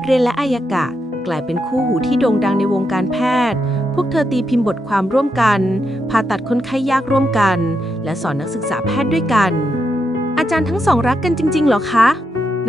เรนและอายากะกลายเป็นคู่หูที่โด่งดังในวงการแพทย์ พวกเธอตีพิมพ์บทความร่วมกัน ผ่าตัดคนไข้ยากร่วมกัน และสอนนักศึกษาแพทย์ด้วยกัน อาจารย์ทั้งสองรักกันจริง ๆ หรอคะ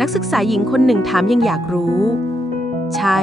นักศึกษาหญิงคนหนึ่งถามยังอยากรู้ ใช่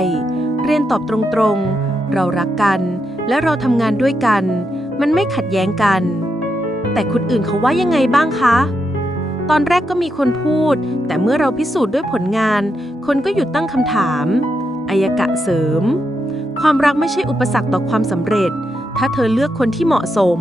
เรียนตอบตรงๆ เรารักกัน และเราทำงานด้วยกัน มันไม่ขัดแย้งกัน แต่คนอื่นเขาว่ายังไงบ้างคะ ตอนแรกก็มีคนพูด แต่เมื่อเราพิสูจน์ด้วยผลงาน คนก็หยุดตั้งคำถามอายกะเสริม ความรักไม่ใช่อุปสรรคต่อความสำเร็จ ถ้าเธอเลือกคนที่เหมาะสม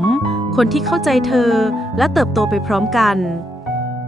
คนที่เข้าใจเธอและเติบโตไปพร้อมกัน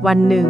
วันหนึ่ง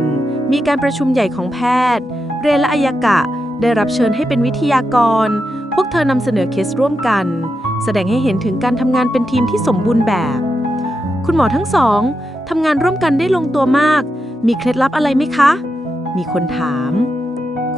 มีการประชุมใหญ่ของแพทย์ เรนและอายกะได้รับเชิญให้เป็นวิทยากร พวกเธอนำเสนอเคสร่วมกัน แสดงให้เห็นถึงการทำงานเป็นทีมที่สมบูรณ์แบบ คุณหมอทั้งสองทำงานร่วมกันได้ลงตัวมาก มีเคล็ดลับอะไรไหมคะ มีคนถาม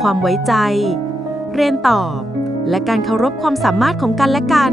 ความไว้ใจ เรียนตอบ และการเคารพความสามารถของกันและกัน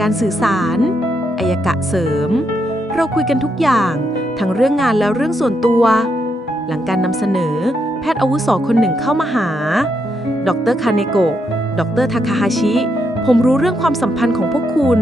การสื่อสาร อายกะเสริม เราคุยกันทุกอย่าง ทั้งเรื่องงานและเรื่องส่วนตัว หลังการนำเสนอ แพทย์อาวุโสคนหนึ่งเข้ามาหา ดรคาเนโกะ ดรทาคาฮาชิ ผมรู้เรื่องความสัมพันธ์ของพวกคุณ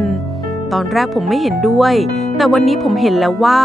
ตอนแรกผมไม่เห็นด้วย แต่วันนี้ผมเห็นแล้วว่า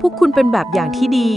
พวกคุณเป็นแบบอย่างที่ดี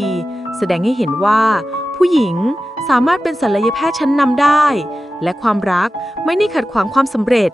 แสดงให้เห็นว่า ผู้หญิงสามารถเป็นศัลยแพทย์ชั้นนำได้ และความรักไม่ได้ขัดขวางความสำเร็จ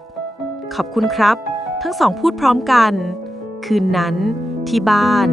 ขอบคุณครับ ทั้งสองพูดพร้อมกัน คืนนั้น ที่บ้าน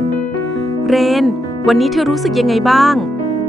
เรน วันนี้เธอรู้สึกยังไงบ้าง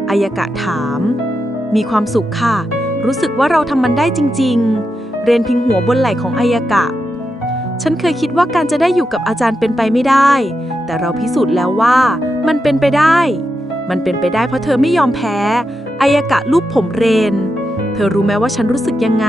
อายกะถาม มีความสุขค่ะ รู้สึกว่าเราทำมันได้จริง ๆ เรนพิงหัวบนไหล่ของอายกะ ฉันเคยคิดว่าการจะได้อยู่กับอาจารย์เป็นไปไม่ได้ แต่เราพิสูจน์แล้วว่ามันเป็นไปได้ มันเป็นไปได้เพราะเธอไม่ยอมแพ้อายกะลูบผมเรน เธอรู้ไหมว่าฉันรู้สึกยังไง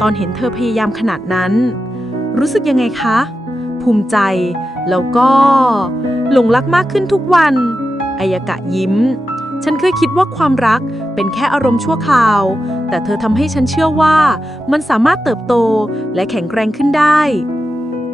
ตอนเห็นเธอพยายามขนาดนั้น รู้สึกยังไงคะ ภูมิใจ แล้วก็หลงรักมากขึ้นทุกวันอายกะยิ้ม ฉันเคยคิดว่าความรักเป็นแค่อารมณ์ชั่วคราว แต่เธอทำให้ฉันเชื่อว่ามันสามารถเติบโตและแข็งแกร่งขึ้นได้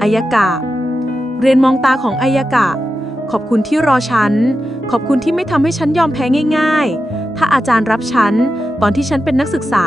อายกะ เรียนมองตาของอายกะ ขอบคุณที่รอฉัน ขอบคุณที่ไม่ทำให้ฉันยอมแพ้ง่าย ๆ ถ้าอาจารย์รับฉัน ตอนที่ฉันเป็นนักศึกษา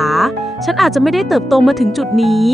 ฉันอาจจะไม่ได้เติบโตมาถึงจุดนี้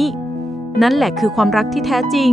นั่นแหละคือความรักที่แท้จริง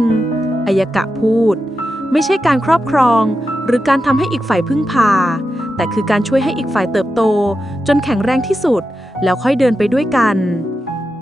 อายกะพูด ไม่ใช่การครอบครอง หรือการทำให้อีกฝ่ายพึ่งพา แต่คือการช่วยให้อีกฝ่ายเติบโต จนแข็งแรงที่สุด แล้วค่อยเดินไปด้วยกัน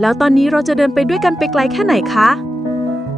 แล้วตอนนี้เราจะเดินไปด้วยกันไปไกลแค่ไหนคะ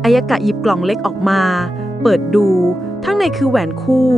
อายกะหยิบกล่องเล็กออกมา เปิดดู ทั้งในคือแหวนคู่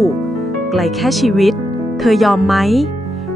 ไกลแค่ชีวิต เธอยอมไหม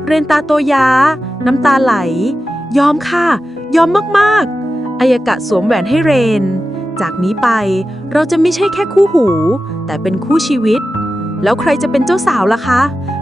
เรนตาโตยา น้ำตาไหล ยอมค่ะ ยอมมากๆ อายกะสวมแหวนให้เรน จากนี้ไปเราจะไม่ใช่แค่คู่หู แต่เป็นคู่ชีวิต แล้วใครจะเป็นเจ้าสาวล่ะคะ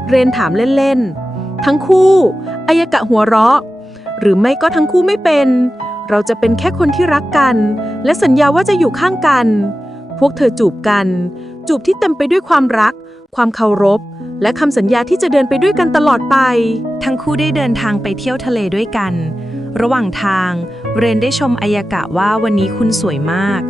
เรนถามเล่นๆ ทั้งคู่ อายกะหัวเราะ หรือไม่ก็ทั้งคู่ไม่เป็น เราจะเป็นแค่คนที่รักกัน และสัญญาว่าจะอยู่ข้างกัน พวกเธอจูบกัน จูบที่เต็มไปด้วยความรัก ความเคารพ และคำสัญญาที่จะเดินไปด้วยกันตลอดไป ทั้งคู่ได้เดินทางไปเที่ยวทะเลด้วยกัน ระหว่างทางเรนได้ชมอายกะว่าวันนี้คุณสวยมาก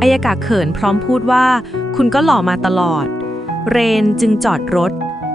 อายกะเขินพร้อมพูดว่า คุณก็หล่อมาตลอด เรนจึงจอดรถ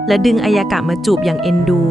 และดึงอายกะมาจูบอย่างเอ็นดู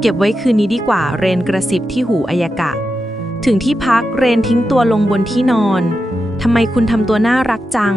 เก็บไว้คืนนี้ดีกว่าเรนกระซิบที่หูอายกะ ถึงที่พักเรนทิ้งตัวลงบนที่นอน ทำไมคุณทำตัวน่ารักจัง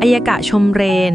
อายกะชมเรน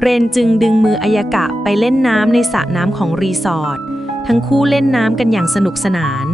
เรนจึงดึงมืออายกะไปเล่นน้ำในสระน้ำของรีสอร์ท ทั้งคู่เล่นน้ำกันอย่างสนุกสนาน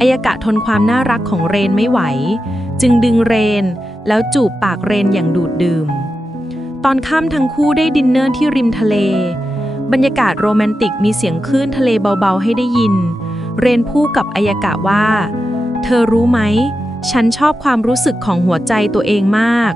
อายกะทนความน่ารักของเรนไม่ไหว จึงดึงเรนแล้วจูบปากเรนอย่างดูดดื่ม ตอนค่ำทั้งคู่ได้ดินเนอร์ที่ริมทะเล บรรยากาศโรแมนติกมีเสียงคลื่นทะเลเบาๆให้ได้ยิน เรนพูดกับอายกะว่า เธอรู้ไหม ฉันชอบความรู้สึกของหัวใจตัวเองมาก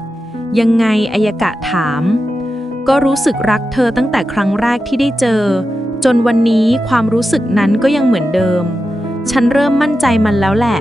ยังไงอายกะถาม ก็รู้สึกรักเธอตั้งแต่ครั้งแรกที่ได้เจอ จนวันนี้ความรู้สึกนั้นก็ยังเหมือนเดิม ฉันเริ่มมั่นใจมันแล้วแหละ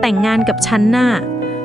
แต่งงานกับฉันน่ะ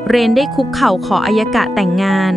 เรนได้คุกเข่าขออายกะแต่งงาน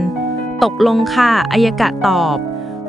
ตกลงค่ะอายกะตอบ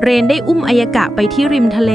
เรนได้อุ้มอายกะไปที่ริมทะเล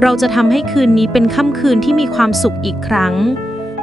เราจะทำให้คืนนี้เป็นค่ำคืนที่มีความสุขอีกครั้ง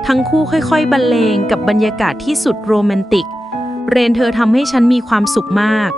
ทั้งคู่ค่อยๆ บรรเลงกับบรรยากาศที่สุดโรแมนติก เรนเธอทำให้ฉันมีความสุขมาก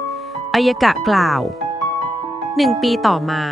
อายกะกล่าว หนึ่งปีต่อมา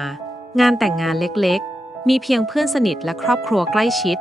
งานแต่งงานเล็กๆ มีเพียงเพื่อนสนิทและครอบครัวใกล้ชิด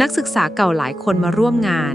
นักศึกษาเก่าหลายคนมาร่วมงาน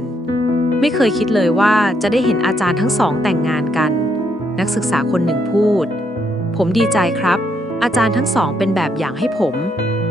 ไม่เคยคิดเลยว่าจะได้เห็นอาจารย์ทั้งสองแต่งงานกัน นักศึกษาคนหนึ่งพูด ผมดีใจครับ อาจารย์ทั้งสองเป็นแบบอย่างให้ผม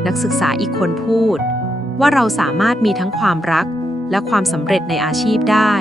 นักศึกษาอีกคนพูด ว่าเราสามารถมีทั้งความรักและความสำเร็จในอาชีพได้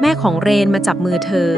แม่ของเรนมาจับมือเธอ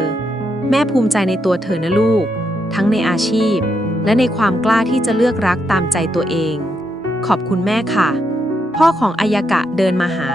แม่ภูมิใจในตัวเธอนะลูก ทั้งในอาชีพ และในความกล้าที่จะเลือกรักตามใจตัวเอง ขอบคุณแม่ค่ะ พ่อของอายากะเดินมาหา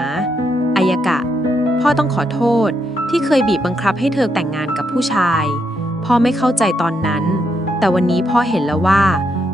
อายากะ พ่อต้องขอโทษที่เคยบีบบังคับให้เธอแต่งงานกับผู้ชาย พ่อไม่เข้าใจตอนนั้น แต่วันนี้พ่อเห็นแล้วว่า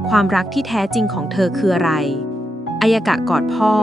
ความรักที่แท้จริงของเธอคืออะไร อายากะกอดพ่อ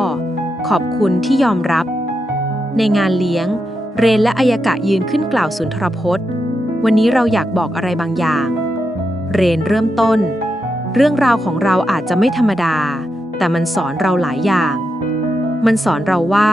ขอบคุณที่ยอมรับ ในงานเลี้ยง เรนและอายากะยืนขึ้นกล่าวสุนทรพจน์ วันนี้เราอยากบอกอะไรบางอย่าง เรนเริ่มต้น เรื่องราวของเราอาจจะไม่ธรรมดา แต่มันสอนเราหลายอย่าง มันสอนเราว่า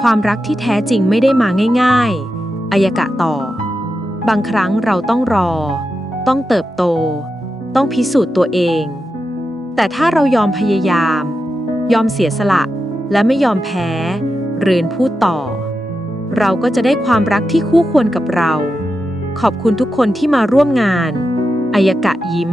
ความรักที่แท้จริงไม่ได้มาง่าย ๆอายากะต่อ บางครั้งเราต้องรอ ต้องเติบโต ต้องพิสูจน์ตัวเอง แต่ถ้าเรายอมพยายาม ยอมเสียสละ และไม่ยอมแพ้ เรือนพูดต่อ เราก็จะได้ความรักที่คู่ควรกับเรา ขอบคุณทุกคนที่มาร่วมงานอายกะยิ้ม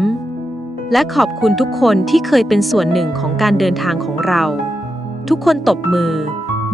และขอบคุณทุกคนที่เคยเป็นส่วนหนึ่งของการเดินทางของเรา ทุกคนตบมือ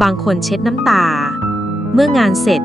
บางคนเช็ดน้ำตา เมื่องานเสร็จ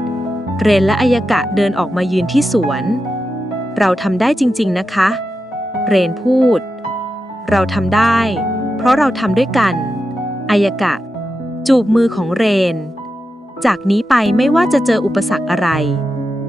เรนและอายกะเดินออกมายืนที่สวน เราทำได้จริง ๆนะคะ เรนพูด เราทำได้ เพราะเราทำด้วยกัน อายกะ จูบมือของเรน จากนี้ไปไม่ว่าจะเจออุปสรรคอะไร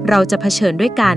เราจะเผชิญด้วยกัน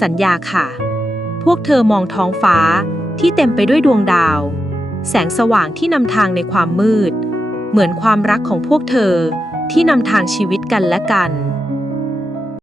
สัญญาค่ะ พวกเธอมองท้องฟ้าที่เต็มไปด้วยดวงดาว แสงสว่างที่นำทางในความมืด เหมือนความรักของพวกเธอที่นำทางชีวิตกันและกัน